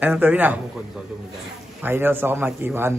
แนะนำตัวพี่หน่อยมงคลโสจงใจไฟเดียวซ้อมมากี่วัน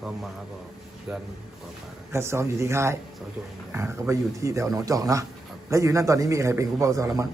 ซ้อมมาก็เดือนกว่าๆก็ซ้อมอยู่ที่ค่ายโสจงใจอ่าก็ไปอยู่ที่แถวหนองจอกเนอะแล้วอยู่นั่นตอนนี้มีใครเป็นครูบาสอนแล้วมั้ง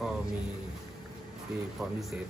ก็มีที่พรพิเศษ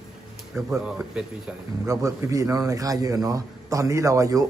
ก็เพื่อก็เป็ดวิชัยอืมก็เพื่อพี่ๆน้องๆในค่ายเยอะเนาะตอนนี้เราอายุ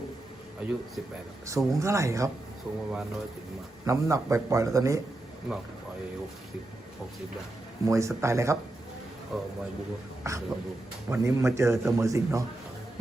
อายุ 18ครับสูงเท่าไหร่ครับ สูงประมาณร้อยถึงมาน้ำหนักปล่อยๆแล้วตอนนี้หนอกปล่อย60 60ได้มวยสไตล์อะไรครับ ก็มวยบู๊อะเดินบู๊วันนี้มาเจอเสมอสิงห์เนาะ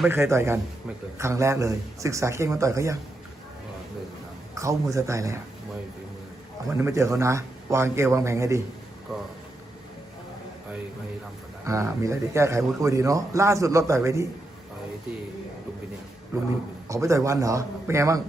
ไม่เคยต่อยกัน ไม่เกินครั้งแรกเลย ศึกษาเข่งมาต่อยเขายังก็เดินตามเขามวยสไตล์อะไรอะมวยฝีมือวันนี้มาเจอเขานะ วางเกมวางแผนให้ดี ก็ไปไปทำสนามอ่า มีอะไรที่แก้ไขวุ้ยคุยดีเนาะล่าสุดเราต่อยไปที่ไปที่ลุมพินีลุงมินขอไปต่อยวันเหรอเป็นไงบ้าง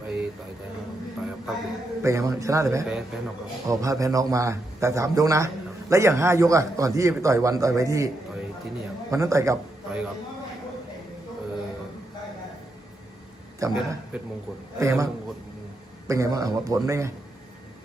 ไปต่อยแต่ต่อยกับพับบุญเป็นไงบ้างชนะหรือแพ้แพ้แพ้นอกครับอ๋อพลาดแพ้น็อกมา แต่สามยกนะ แล้วอย่างห้ายกอะก่อนที่จะไปต่อยวันต่อยไปที่ต่อยที่นี่ครับวันนั้นต่อยกับต่อยกับเออจำเพได้ชรไหมเพชรมงคลเป็นไงบ้างพชรมงคลเป็นไงบ้างอะผลได้ไง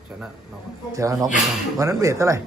ชนะนอกชนะน็อกเหมือนกันวันนั้นเวทเท่าไหร่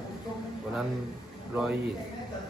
วันนั้นร้อยยี่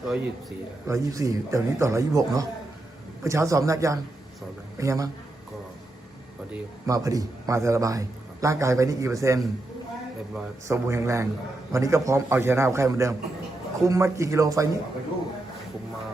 ร้อยยี่สี่ร้อยยี่สี่เดี๋ยวนี้ต่อร้อยยี่หกเนาะเมื่อเช้าซ้อมนักยังสอบได้เป็นไงบ้างก็พอดีมาพอดีมาสบาย ร่างกายไปนี่กี่เปอร์เซ็นต์เรียบร้อยสมบูรณ์แข็งแรง วันนี้ก็พร้อมเอาชนะเอาใครเหมือนเดิม คุมมากี่กิโลไฟล์นี้ คุมมา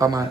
ประมาณ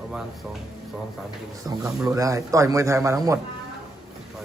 ประมาณสองสองสามกิโลสองกิโลได้ ต่อยมวยไทยมาทั้งหมดไป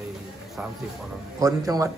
สามสิบกว่าแล้วคนจังหวัด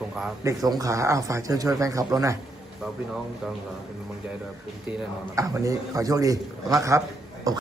สงขลาเด็กสงขลาอ่าฝากเชิญชวนแฟนคลับเราหน่อยเราพี่น้องกำลังเป็นกำลังใจด้วยเป็นที่แน่นอนครับอ่าวันนี้ขอโชคดีขอบคุณมากครับ